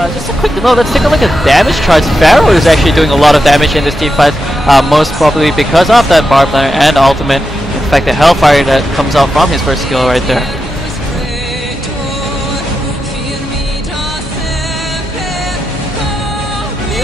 no, let's take a look at damage charts. Pharaoh is actually doing a lot of damage in this team fight, uh, most probably because of that Barb Planner and ultimate. In fact, the Hellfire that comes out from his first skill right there.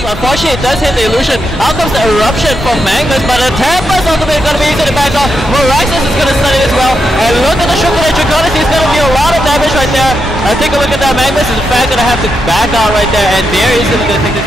Unfortunately, it does hit the illusion. Out comes the eruption from Magmus, but the Tempest ultimate is gonna be easy to back off. Moraxus is gonna stun it as well. And look at the Shogun Draconis, he's gonna do a lot of damage right there. Uh, take a look at that Magmus is in fact gonna have to back out right there, and very easily gonna take this.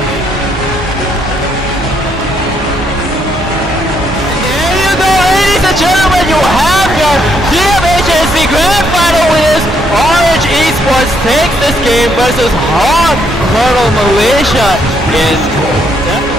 There you go, ladies and gentlemen, you have your TMHNC Grand Final winners. Orange Esports takes this game versus Hard Colonel Malaysia in